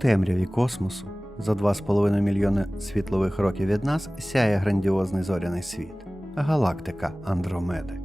темряві космосу за 2,5 мільйони світлових років від нас сяє грандіозний зоряний світ галактика Андромеди.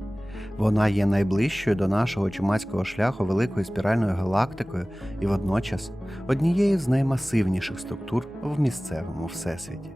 Вона є найближчою до нашого чумацького шляху великою спіральною галактикою і водночас однією з наймасивніших структур в місцевому всесвіті.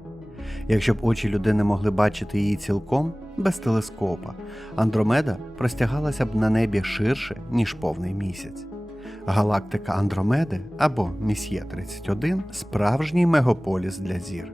Якщо б очі людини могли бачити її цілком без телескопа, Андромеда простягалася б на небі ширше, ніж повний місяць. Галактика Андромеди або Місьє 31 справжній мегаполіс для зір.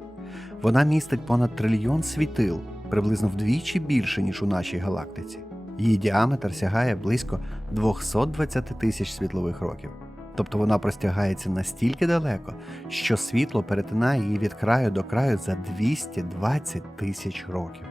Вона містить понад трильйон світил, приблизно вдвічі більше, ніж у нашій галактиці. Її діаметр сягає близько 220 тисяч світлових років. Тобто вона простягається настільки далеко, що світло перетинає її від краю до краю за 220 тисяч років.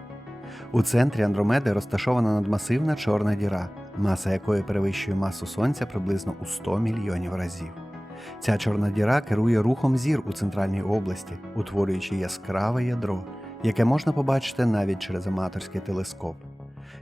У центрі Андромеди розташована надмасивна чорна діра, маса якої перевищує масу Сонця приблизно у 100 мільйонів разів. Ця чорна діра керує рухом зір у центральній області, утворюючи яскраве ядро, яке можна побачити навіть через аматорський телескоп.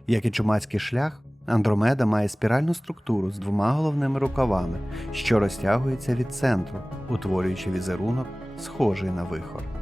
Як і чумацький шлях, Андромеда має спіральну структуру з двома головними рукавами, що розтягуються від центру, утворюючи візерунок, схожий на вихор.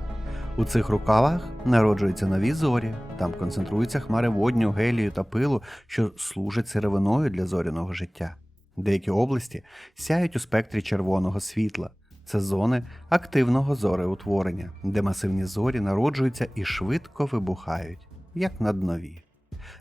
У цих рукавах народжуються нові зорі, там концентруються хмари водню, гелію та пилу, що служать сировиною для зоряного життя. Деякі області сяють у спектрі червоного світла. Це зони активного зореутворення, де масивні зорі народжуються і швидко вибухають, як наднові.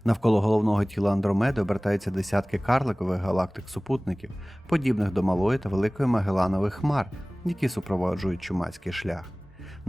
Навколо головного тіла Андромеди обертаються десятки карликових галактик-супутників, подібних до малої та великої Магеланових хмар, які супроводжують чумацький шлях.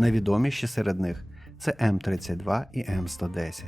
Найвідоміші серед них це М32 і М110.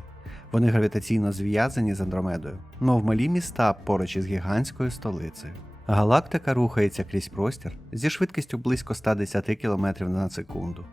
Вони гравітаційно зв'язані з Андромедою, мов малі міста поруч із гігантською столицею. Галактика рухається крізь простір зі швидкістю близько 110 км на секунду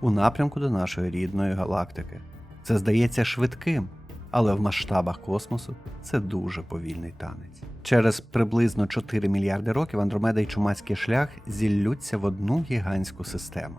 у напрямку до нашої рідної галактики. Це здається швидким, але в масштабах космосу це дуже повільний танець. Через приблизно 4 мільярди років Андромеда і Чумацький шлях зіллються в одну гігантську систему.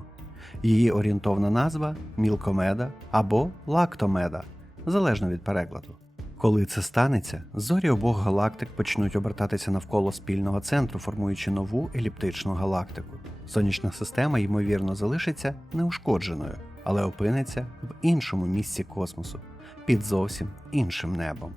Її орієнтовна назва Мілкомеда або Лактомеда, залежно від перекладу. Коли це станеться, зорі обох галактик почнуть обертатися навколо спільного центру, формуючи нову еліптичну галактику. Сонячна система, ймовірно, залишиться неушкодженою, але опиниться в іншому місці космосу, під зовсім іншим небом.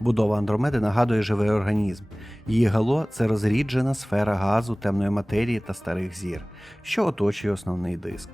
Будова Андромеди нагадує живий організм. Її гало це розріджена сфера газу, темної матерії та старих зір, що оточує основний диск.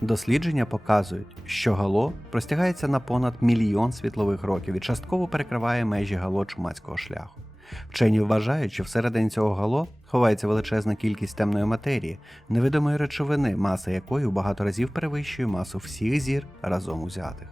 Дослідження показують, що гало простягається на понад мільйон світлових років і частково перекриває межі гало чумацького шляху. Вчені вважають, що всередині цього гало ховається величезна кількість темної матерії, невидимої речовини, маса якої у багато разів перевищує масу всіх зір разом узятих.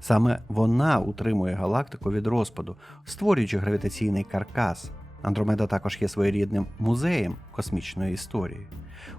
Саме вона утримує галактику від розпаду, створюючи гравітаційний каркас. Андромеда також є своєрідним музеєм космічної історії.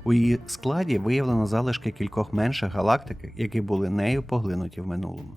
У її складі виявлено залишки кількох менших галактик, які були нею поглинуті в минулому.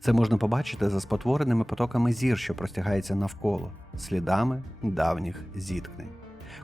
Це можна побачити за спотвореними потоками зір, що простягаються навколо, слідами давніх зіткнень.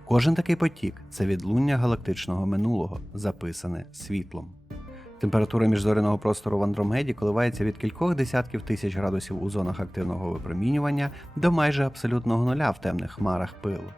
Кожен такий потік це відлуння галактичного минулого, записане світлом. Температура міжзоряного простору в Андромеді коливається від кількох десятків тисяч градусів у зонах активного випромінювання до майже абсолютного нуля в темних хмарах пилу.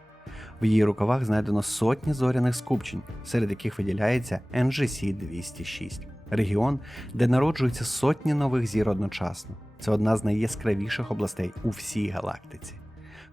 В її рукавах знайдено сотні зоряних скупчень, серед яких виділяється NGC 206 регіон, де народжуються сотні нових зір одночасно. Це одна з найяскравіших областей у всій галактиці.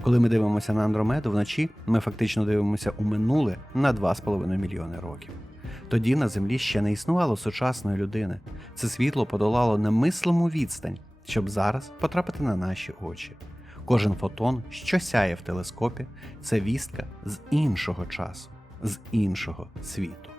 Коли ми дивимося на Андромеду вночі, ми фактично дивимося у минуле на 2,5 мільйони років. Тоді на землі ще не існувало сучасної людини. Це світло подолало немислиму відстань, щоб зараз потрапити на наші очі. Кожен фотон, що сяє в телескопі, це вістка з іншого часу, з іншого світу.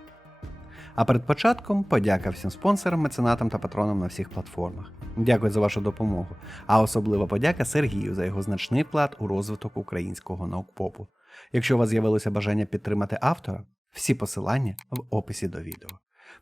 А перед початком подяка всім спонсорам, меценатам та патронам на всіх платформах. Дякую за вашу допомогу. А особлива подяка Сергію за його значний вклад у розвиток українського наукпопу. Якщо у вас з'явилося бажання підтримати автора, всі посилання в описі до відео.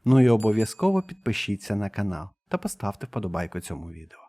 Ну і обов'язково підпишіться на канал та поставте вподобайку цьому відео.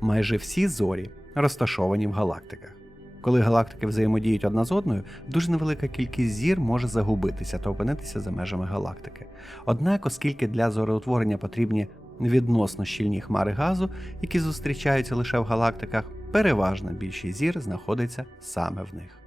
Майже всі зорі розташовані в галактиках. Коли галактики взаємодіють одна з одною, дуже невелика кількість зір може загубитися та опинитися за межами галактики. Однак, оскільки для зореутворення потрібні відносно щільні хмари газу, які зустрічаються лише в галактиках, переважна більшість зір знаходиться саме в них.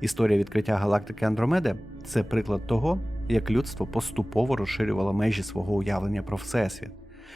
Історія відкриття галактики Андромеди це приклад того, як людство поступово розширювало межі свого уявлення про Всесвіт.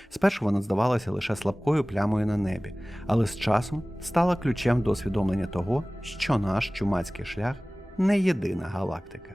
Спершу вона здавалася лише слабкою плямою на небі, але з часом стала ключем до усвідомлення того, що наш чумацький шлях не єдина галактика.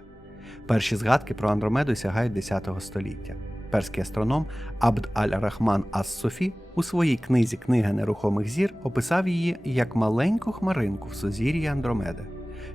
Перші згадки про Андромеду сягають 10 століття. Перський астроном Абд Аль-Рахман Ас-Софі у своїй книзі Книга нерухомих зір описав її як маленьку хмаринку в сузір'ї Андромеди.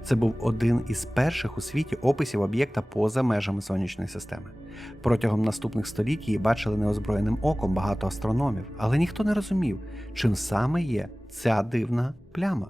Це був один із перших у світі описів об'єкта поза межами сонячної системи. Протягом наступних століть її бачили неозброєним оком багато астрономів, але ніхто не розумів, чим саме є ця дивна пляма.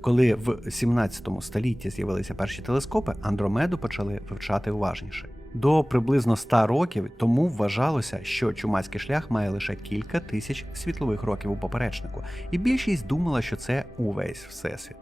Коли в 17 столітті з'явилися перші телескопи, Андромеду почали вивчати уважніше. До приблизно 100 років тому вважалося, що чумацький шлях має лише кілька тисяч світлових років у поперечнику, і більшість думала, що це увесь всесвіт.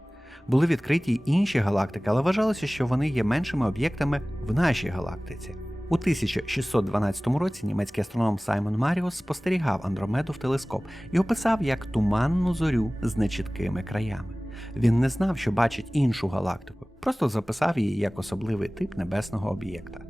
Були відкриті й інші галактики, але вважалося, що вони є меншими об'єктами в нашій галактиці. У 1612 році німецький астроном Саймон Маріус спостерігав Андромеду в телескоп і описав як туманну зорю з нечіткими краями. Він не знав, що бачить іншу галактику, просто записав її як особливий тип небесного об'єкта.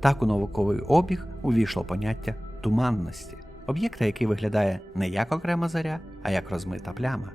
Так у науковий обіг увійшло поняття туманності, об'єкта, який виглядає не як окрема зоря, а як розмита пляма.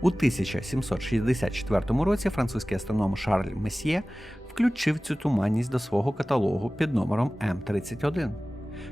У 1764 році французький астроном Шарль Месьє включив цю туманність до свого каталогу під номером М31,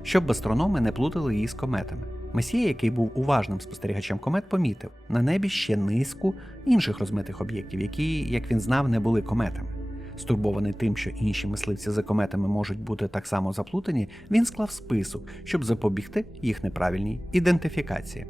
щоб астрономи не плутали її з кометами. Месьє, який був уважним спостерігачем комет, помітив на небі ще низку інших розмитих об'єктів, які, як він знав, не були кометами. Стурбований тим, що інші мисливці за кометами можуть бути так само заплутані, він склав список, щоб запобігти їх неправильній ідентифікації.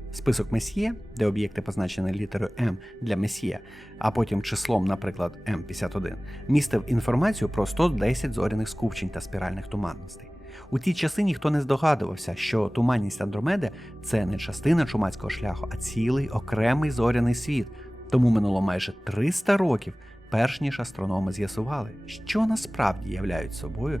Список Месьє, де об'єкти позначені літерою М для Месьє, а потім числом, наприклад, М51, містив інформацію про 110 зоряних скупчень та спіральних туманностей. У ті часи ніхто не здогадувався, що туманність Андромеди це не частина чумацького шляху, а цілий окремий зоряний світ. Тому минуло майже 300 років, перш ніж астрономи з'ясували, що насправді являють собою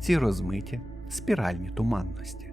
ці розмиті спіральні туманності.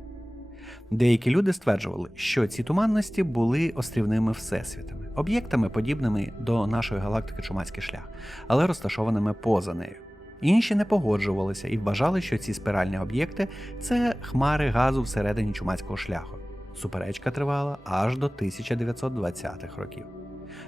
Деякі люди стверджували, що ці туманності були острівними всесвітами, об'єктами, подібними до нашої галактики Чумацький шлях, але розташованими поза нею. Інші не погоджувалися і вважали, що ці спіральні об'єкти це хмари газу всередині чумацького шляху. Суперечка тривала аж до 1920-х років.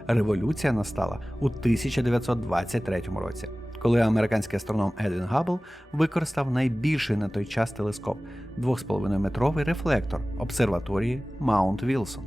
Революція настала у 1923 році, коли американський астроном Едвін Габбл використав найбільший на той час телескоп 2,5-метровий рефлектор обсерваторії Маунт Вілсон.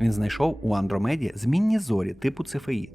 Він знайшов у Андромеді змінні зорі типу цефеїд.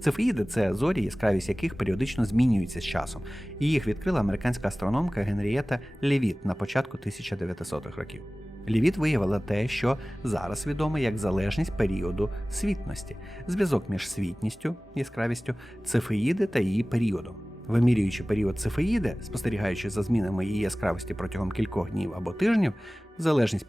Цефеїди це зорі, яскравість яких періодично змінюється з часом, і їх відкрила американська астрономка Генрієта Левіт на початку 1900-х років. Лівіт виявила те, що зараз відомо як залежність періоду світності, зв'язок між світністю, яскравістю, цефеїди та її періодом. Вимірюючи період цефеїди, спостерігаючи за змінами її яскравості протягом кількох днів або тижнів, залежність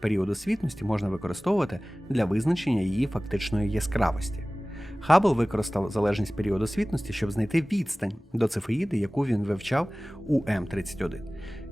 періоду світності можна використовувати для визначення її фактичної яскравості. Хаббл використав залежність періоду світності, щоб знайти відстань до цефеїди, яку він вивчав у М31,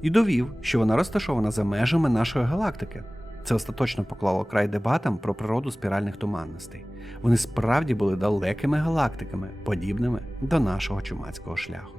і довів, що вона розташована за межами нашої галактики. Це остаточно поклало край дебатам про природу спіральних туманностей. Вони справді були далекими галактиками, подібними до нашого чумацького шляху.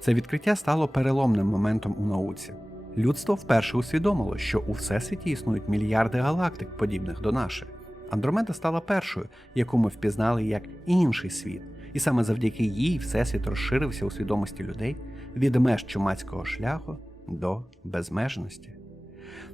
Це відкриття стало переломним моментом у науці. Людство вперше усвідомило, що у всесвіті існують мільярди галактик, подібних до наших. Андромеда стала першою, яку ми впізнали як інший світ, і саме завдяки їй всесвіт розширився у свідомості людей від меж чумацького шляху до безмежності.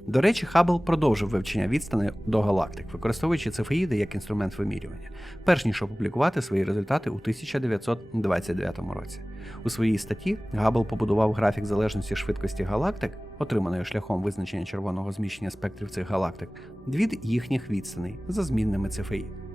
До речі, Хаббл продовжив вивчення відстани до галактик, використовуючи цефеїди як інструмент вимірювання, перш ніж опублікувати свої результати у 1929 році. У своїй статті Габбл побудував графік залежності швидкості галактик, отриманої шляхом визначення червоного зміщення спектрів цих галактик, від їхніх відстаней за змінними цефеїд.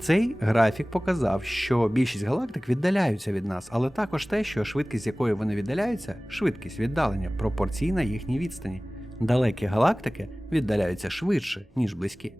Цей графік показав, що більшість галактик віддаляються від нас, але також те, що швидкість, з якої вони віддаляються, швидкість віддалення пропорційна їхній відстані. Далекі галактики віддаляються швидше, ніж близькі.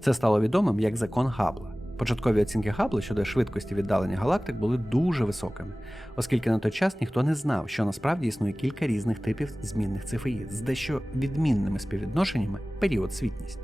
Це стало відомим як закон Габла. Початкові оцінки Габла щодо швидкості віддалення галактик були дуже високими, оскільки на той час ніхто не знав, що насправді існує кілька різних типів змінних цифеїд з дещо відмінними співвідношеннями період світність.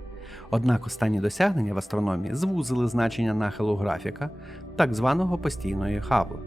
Однак останні досягнення в астрономії звузили значення нахилу графіка, так званого постійної Хаббла.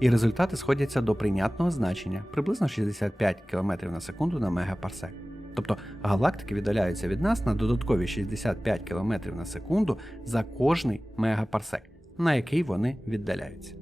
І результати сходяться до прийнятного значення приблизно 65 км на секунду на мегапарсек. Тобто галактики віддаляються від нас на додаткові 65 км на секунду за кожний мегапарсек, на який вони віддаляються.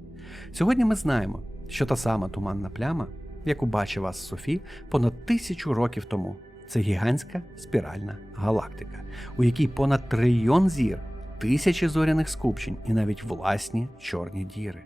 Сьогодні ми знаємо, що та сама туманна пляма, яку бачив вас Софі понад тисячу років тому, це гігантська спіральна галактика, у якій понад трильйон зір, тисячі зоряних скупчень і навіть власні чорні діри.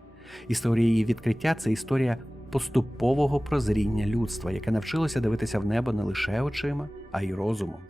Історія її відкриття це історія поступового прозріння людства, яке навчилося дивитися в небо не лише очима, а й розумом.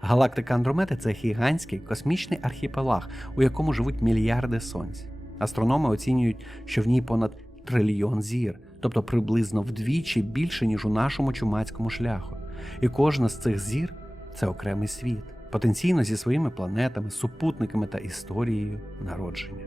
Галактика Андромеди це гігантський космічний архіпелаг, у якому живуть мільярди сонць. Астрономи оцінюють, що в ній понад трильйон зір, тобто приблизно вдвічі більше, ніж у нашому чумацькому шляху. І кожна з цих зір це окремий світ, потенційно зі своїми планетами, супутниками та історією народження.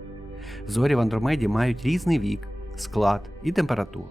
Зорі в Андромеді мають різний вік, склад і температуру.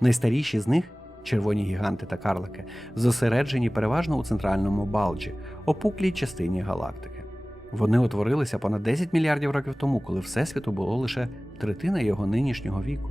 Найстаріші з них червоні гіганти та карлики, зосереджені переважно у центральному балджі, опуклій частині галактики. Вони утворилися понад 10 мільярдів років тому, коли Всесвіту було лише третина його нинішнього віку.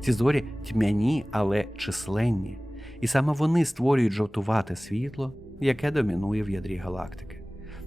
Ці зорі тьмяні, але численні, і саме вони створюють жовтувате світло, яке домінує в ядрі галактики.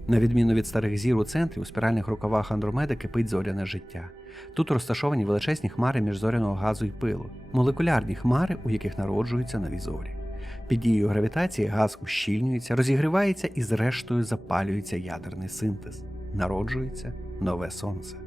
На відміну від старих зір у центрі, у спіральних рукавах Андромеди кипить зоряне життя. Тут розташовані величезні хмари міжзоряного газу і пилу, молекулярні хмари, у яких народжуються нові зорі. Під дією гравітації газ ущільнюється, розігрівається і, зрештою, запалюється ядерний синтез, народжується нове сонце.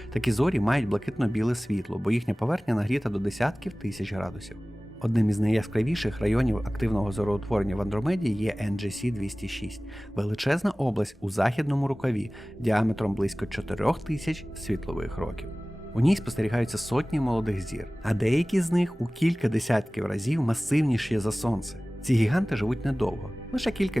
Такі зорі мають блакитно-біле світло, бо їхня поверхня нагріта до десятків тисяч градусів. Одним із найяскравіших районів активного зороутворення в Андромеді є NGC 206 величезна область у західному рукаві діаметром близько 4000 світлових років. У ній спостерігаються сотні молодих зір, а деякі з них у кілька десятків разів масивніші за сонце. Ці гіганти живуть недовго, лише кілька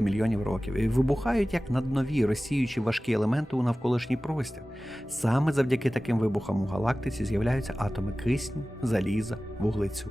мільйонів років, і вибухають як наднові, розсіюючи важкі елементи у навколишній простір. Саме завдяки таким вибухам у галактиці з'являються атоми кисню, заліза, вуглецю,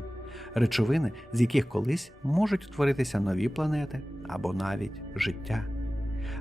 речовини, з яких колись можуть утворитися нові планети або навіть життя.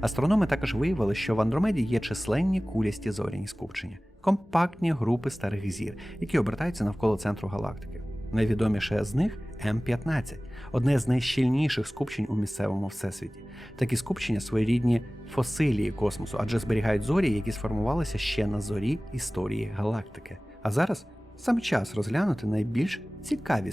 Астрономи також виявили, що в Андромеді є численні кулясті зоряні скупчення, компактні групи старих зір, які обертаються навколо центру галактики. Найвідоміше з них М15, одне з найщільніших скупчень у місцевому всесвіті. Такі скупчення своєрідні фосилії космосу, адже зберігають зорі, які сформувалися ще на зорі історії галактики. А зараз саме час розглянути найбільш цікаві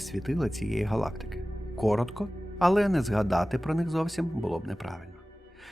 світила цієї галактики. Коротко, але не згадати про них зовсім було б неправильно.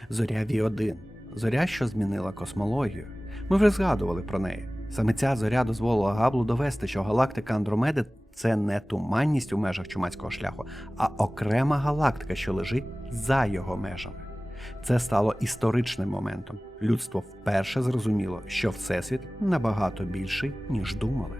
Зоря Ві-1 зоря, що змінила космологію. Ми вже згадували про неї. Саме ця зоря дозволила Габлу довести, що галактика Андромеди це не туманність у межах чумацького шляху, а окрема галактика, що лежить за його межами. Це стало історичним моментом. Людство вперше зрозуміло, що Всесвіт набагато більший, ніж думали.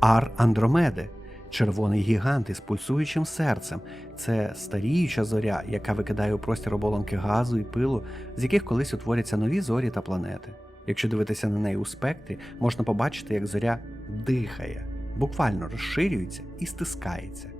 Ар Андромеди червоний гігант із пульсуючим серцем. Це старіюча зоря, яка викидає у простір оболонки газу і пилу, з яких колись утворяться нові зорі та планети. Якщо дивитися на неї у спектрі, можна побачити, як зоря дихає, буквально розширюється і стискається.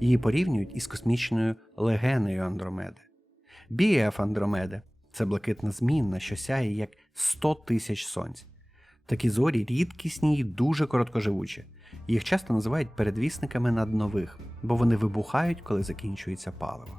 Її порівнюють із космічною легенею Андромеди. Бієф Андромеди це блакитна змінна, що сяє як 100 тисяч сонць. Такі зорі рідкісні і дуже короткоживучі. Їх часто називають передвісниками наднових, бо вони вибухають, коли закінчується паливо.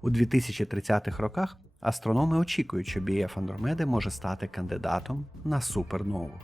У 2030-х роках астрономи очікують, що BF Андромеди може стати кандидатом на супернову.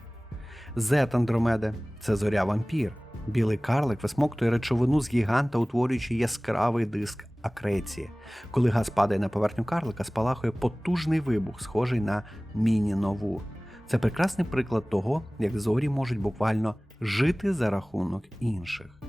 Z Андромеди це зоря вампір. Білий карлик висмоктує речовину з гіганта, утворюючи яскравий диск акреції. Коли газ падає на поверхню карлика, спалахує потужний вибух, схожий на міні-нову. Це прекрасний приклад того, як зорі можуть буквально жити за рахунок інших.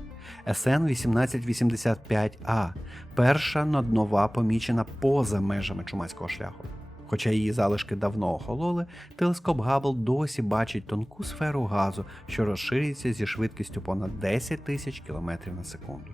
СН 1885А перша наднова помічена поза межами чумацького шляху. Хоча її залишки давно охололи, телескоп Габл досі бачить тонку сферу газу, що розширюється зі швидкістю понад 10 тисяч км на секунду.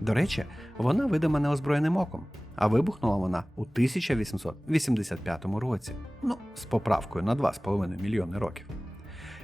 До речі, вона видима неозброєним оком, а вибухнула вона у 1885 році, ну, з поправкою на 2,5 мільйони років.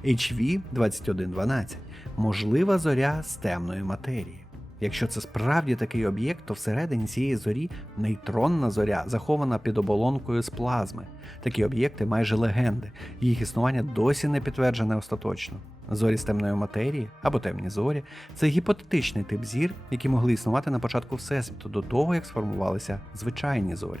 HV 2112 можлива зоря з темної матерії. Якщо це справді такий об'єкт, то всередині цієї зорі нейтронна зоря захована під оболонкою з плазми. Такі об'єкти майже легенди, їх існування досі не підтверджене остаточно. Зорі з темної матерії або темні зорі це гіпотетичний тип зір, які могли існувати на початку Всесвіту до того, як сформувалися звичайні зорі.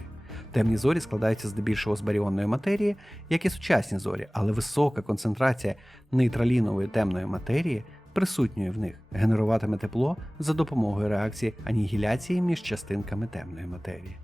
Темні зорі складаються здебільшого з баріонної матерії, як і сучасні зорі, але висока концентрація нейтралінової темної матерії, присутньої в них, генеруватиме тепло за допомогою реакції анігіляції між частинками темної матерії.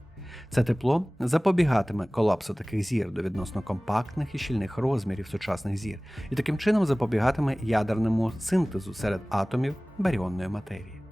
Це тепло запобігатиме колапсу таких зір до відносно компактних і щільних розмірів сучасних зір, і таким чином запобігатиме ядерному синтезу серед атомів баріонної матерії.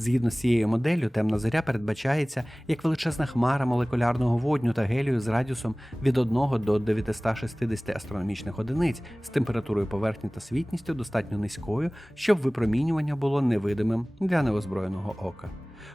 Згідно з цією моделлю, темна зоря передбачається як величезна хмара молекулярного водню та гелію з радіусом від 1 до 960 астрономічних одиниць з температурою поверхні та світністю достатньо низькою, щоб випромінювання було невидимим для неозброєного ока.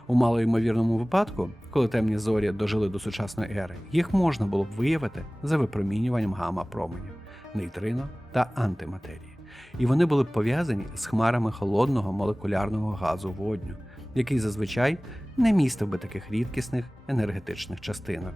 У малоймовірному випадку, коли темні зорі дожили до сучасної ери, їх можна було б виявити за випромінюванням гамма-променів, нейтрино та антиматерії. І вони були б пов'язані з хмарами холодного молекулярного газу водню, який зазвичай не містив би таких рідкісних енергетичних частинок.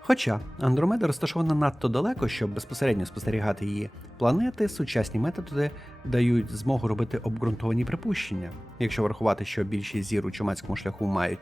Хоча Андромеда розташована надто далеко, щоб безпосередньо спостерігати її планети, сучасні методи дають змогу робити обґрунтовані припущення. Якщо врахувати, що більшість зір у чумацькому шляху мають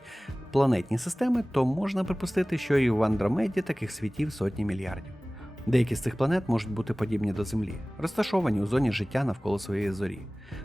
планетні системи, то можна припустити, що і в Андромеді таких світів сотні мільярдів. Деякі з цих планет можуть бути подібні до Землі, розташовані у зоні життя навколо своєї зорі,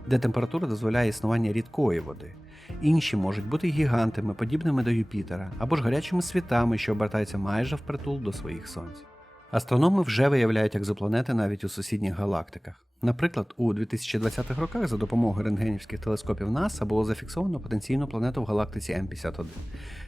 де температура дозволяє існування рідкої води. Інші можуть бути гігантами, подібними до Юпітера, або ж гарячими світами, що обертаються майже впритул до своїх сонць. Астрономи вже виявляють екзопланети навіть у сусідніх галактиках. Наприклад, у 2020-х роках за допомогою рентгенівських телескопів НАСА було зафіксовано потенційну планету в галактиці М51.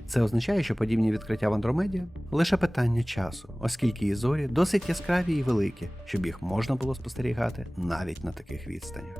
Це означає, що подібні відкриття в Андромеді лише питання часу, оскільки її зорі досить яскраві і великі, щоб їх можна було спостерігати навіть на таких відстанях.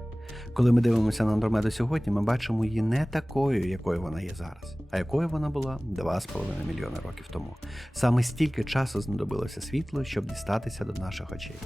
Коли ми дивимося на Андромеду сьогодні, ми бачимо її не такою, якою вона є зараз, а якою вона була 2,5 мільйони років тому. Саме стільки часу знадобилося світло, щоб дістатися до наших очей.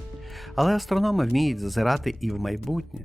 Але астрономи вміють зазирати і в майбутнє.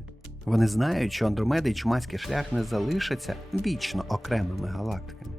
Вони знають, що Андромеда і Чумацький шлях не залишаться вічно окремими галактиками.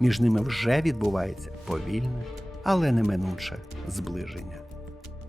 Між ними вже відбувається повільне, але неминуче зближення.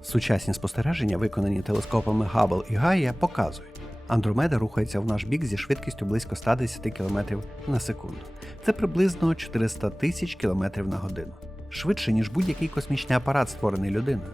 Сучасні спостереження, виконані телескопами Габл і Гайя, показують, Андромеда рухається в наш бік зі швидкістю близько 110 км на секунду. Це приблизно 400 тисяч км на годину, швидше, ніж будь-який космічний апарат, створений людиною.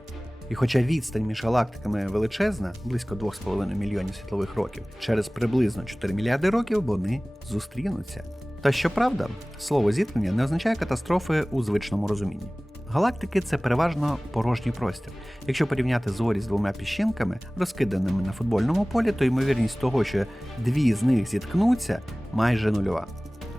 І хоча відстань між галактиками величезна, близько 2,5 мільйонів світлових років, через приблизно 4 мільярди років вони зустрінуться. Та щоправда, слово зіткнення не означає катастрофи у звичному розумінні. Галактики це переважно порожній простір. Якщо порівняти зорі з двома піщинками, розкиданими на футбольному полі, то ймовірність того, що дві з них зіткнуться, майже нульова.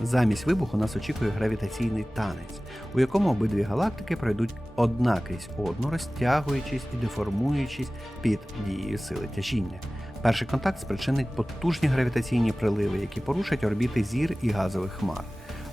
Замість вибуху нас очікує гравітаційний танець, у якому обидві галактики пройдуть одна одну, розтягуючись і деформуючись під дією сили тяжіння. Перший контакт спричинить потужні гравітаційні приливи, які порушать орбіти зір і газових хмар.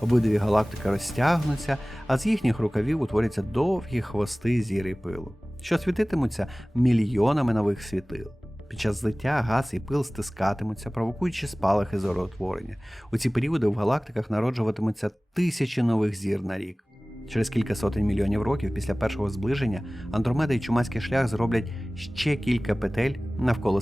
Обидві галактики розтягнуться, а з їхніх рукавів утворяться довгі хвости зір і пилу, що світитимуться мільйонами нових світил. Під час злиття газ і пил стискатимуться, провокуючи спалахи зороутворення. У ці періоди в галактиках народжуватимуться тисячі нових зір на рік. Через кілька сотень мільйонів років після першого зближення Андромеда і Чумацький шлях зроблять ще кілька петель навколо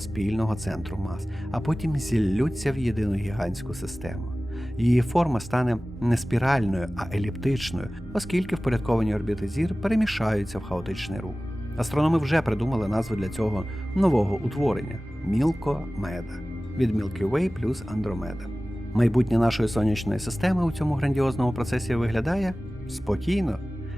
спільного центру мас, а потім зіллються в єдину гігантську систему. Її форма стане не спіральною, а еліптичною, оскільки впорядковані орбіти зір перемішаються в хаотичний рух. Астрономи вже придумали назву для цього нового утворення Мілко-Меда від Milky Way плюс Андромеда. Майбутнє нашої сонячної системи у цьому грандіозному процесі виглядає спокійно.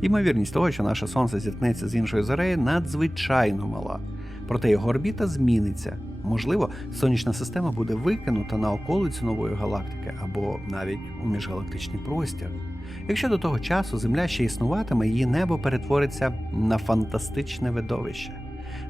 Ймовірність того, що наше сонце зіткнеться з іншою зорею, надзвичайно мала. Проте його орбіта зміниться. Можливо, сонячна система буде викинута на околицю нової галактики або навіть у міжгалактичний простір. Якщо до того часу Земля ще існуватиме, її небо перетвориться на фантастичне видовище.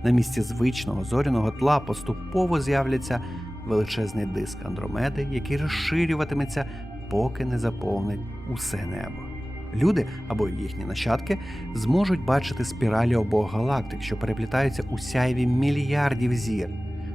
На місці звичного зоряного тла поступово з'являться величезний диск Андромеди, який розширюватиметься, поки не заповнить усе небо. Люди або їхні нащадки зможуть бачити спіралі обох галактик, що переплітаються у сяйві мільярдів зір.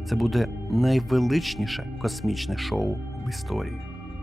Це буде найвеличніше космічне шоу в історії.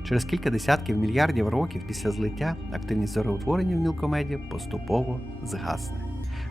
Через кілька десятків мільярдів років після злиття активність зореутворення в мілкомеді поступово згасне.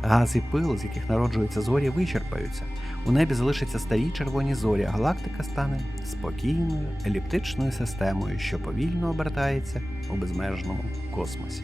Газ і пил, з яких народжуються зорі, вичерпаються. У небі залишаться старі червоні зорі, а галактика стане спокійною еліптичною системою, що повільно обертається у безмежному космосі.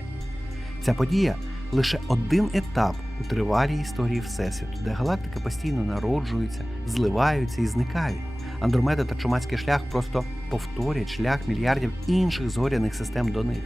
Ця подія лише один етап у тривалій історії Всесвіту, де галактики постійно народжуються, зливаються і зникають. Андромеда та Чумацький шлях просто повторять шлях мільярдів інших зоряних систем до них.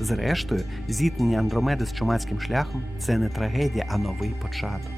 Зрештою, зіткнення Андромеди з Чумацьким шляхом це не трагедія, а новий початок.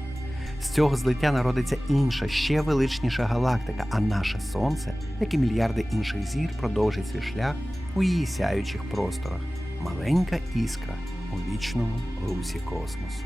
З цього злиття народиться інша, ще величніша галактика, а наше Сонце, як і мільярди інших зір, продовжить свій шлях у її сяючих просторах. Маленька іскра у вічному русі космосу.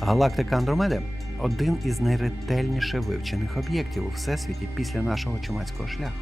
Галактика Андромеди один із найретельніше вивчених об'єктів у всесвіті після нашого чумацького шляху.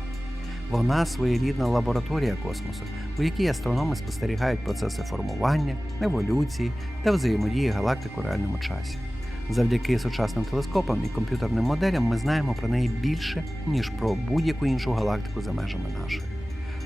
Вона своєрідна лабораторія космосу, у якій астрономи спостерігають процеси формування, еволюції та взаємодії галактик у реальному часі. Завдяки сучасним телескопам і комп'ютерним моделям ми знаємо про неї більше, ніж про будь-яку іншу галактику за межами нашої.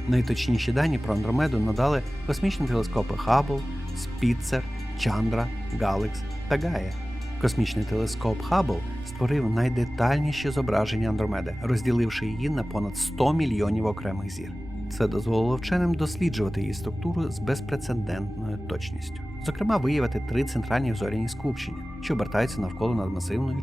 Найточніші дані про Андромеду надали космічні телескопи Хаббл, Спіцер, Чандра, Галекс та Гая. Космічний телескоп Хаббл створив найдетальніші зображення Андромеди, розділивши її на понад 100 мільйонів окремих зір. Це дозволило вченим досліджувати її структуру з безпрецедентною точністю. Зокрема, виявити три центральні зоряні скупчення, що обертаються навколо надмасивної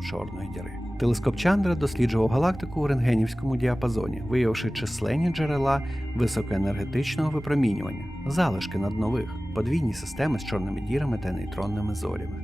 чорної діри. Телескоп Чандра досліджував галактику у рентгенівському діапазоні, виявивши численні джерела високоенергетичного випромінювання, залишки наднових, подвійні системи з чорними дірами та нейтронними зорями.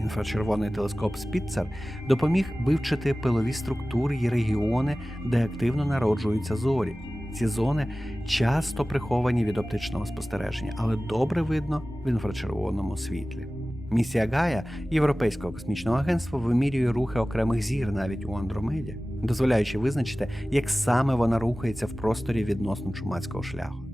Інфрачервоний телескоп Спітцер допоміг вивчити пилові структури і регіони, де активно народжуються зорі. Ці зони часто приховані від оптичного спостереження, але добре видно в інфрачервоному світлі. Місія Гая Європейського космічного агентства вимірює рухи окремих зір навіть у Андромеді, дозволяючи визначити, як саме вона рухається в просторі відносно чумацького шляху.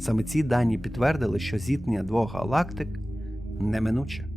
Саме ці дані підтвердили, що зіткнення двох галактик неминуче.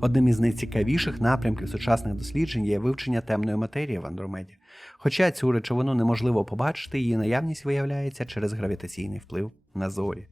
Одним із найцікавіших напрямків сучасних досліджень є вивчення темної матерії в Андромеді. Хоча цю речовину неможливо побачити, її наявність виявляється через гравітаційний вплив на зорі.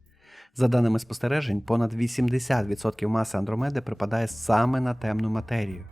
За даними спостережень, понад 80% маси Андромеди припадає саме на темну матерію.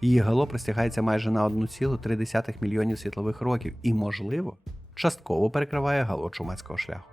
Її гало простягається майже на 1,3 мільйонів світлових років і, можливо, частково перекриває гало чумацького шляху.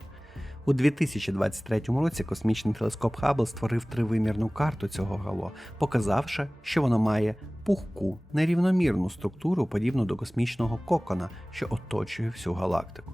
У 2023 році космічний телескоп Хаббл створив тривимірну карту цього гало, показавши, що воно має пухку, нерівномірну структуру, подібну до космічного кокона, що оточує всю галактику.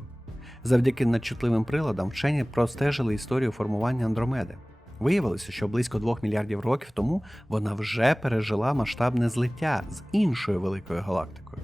Завдяки надчутливим приладам вчені простежили історію формування Андромеди. Виявилося, що близько 2 мільярдів років тому вона вже пережила масштабне злиття з іншою великою галактикою.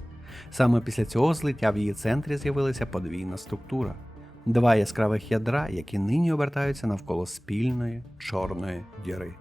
Саме після цього злиття в її центрі з'явилася подвійна структура два яскравих ядра, які нині обертаються навколо спільної чорної діри.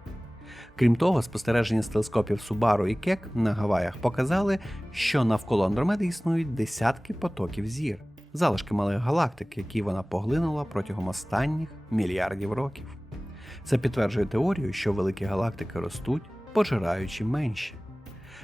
Крім того, спостереження з телескопів Субару і Кек на Гаваях показали, що навколо Андромеди існують десятки потоків зір, залишки малих галактик, які вона поглинула протягом останніх мільярдів років. Це підтверджує теорію, що великі галактики ростуть, пожираючи менші.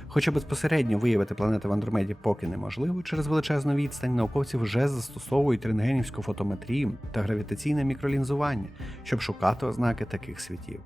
Хоча безпосередньо виявити планети в Андромеді поки неможливо, через величезну відстань науковці вже застосовують рентгенівську фотометрію та гравітаційне мікролінзування, щоб шукати ознаки таких світів.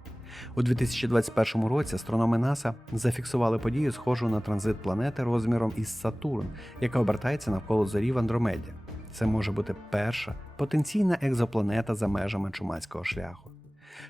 У 2021 році астрономи НАСА зафіксували подію, схожу на транзит планети розміром із Сатурн, яка обертається навколо зорі в Андромеді. Це може бути перша потенційна екзопланета за межами чумацького шляху.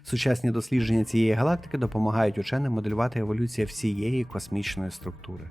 Сучасні дослідження цієї галактики допомагають ученим моделювати еволюцію всієї космічної структури.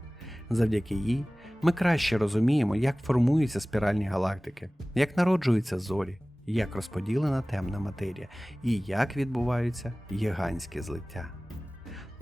Завдяки їй ми краще розуміємо, як формуються спіральні галактики, як народжуються зорі, як розподілена темна матерія і як відбуваються гігантські злиття.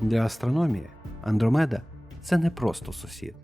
Для астрономії Андромеда це не просто сусід.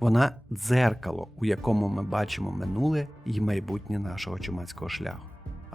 Вона дзеркало, у якому ми бачимо минуле і майбутнє нашого чумацького шляху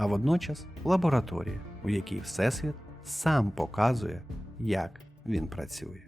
а водночас лабораторія, у якій Всесвіт сам показує, як він працює.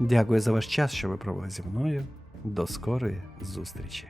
Дякую за ваш час, що ви провели зі мною. До скорої зустрічі!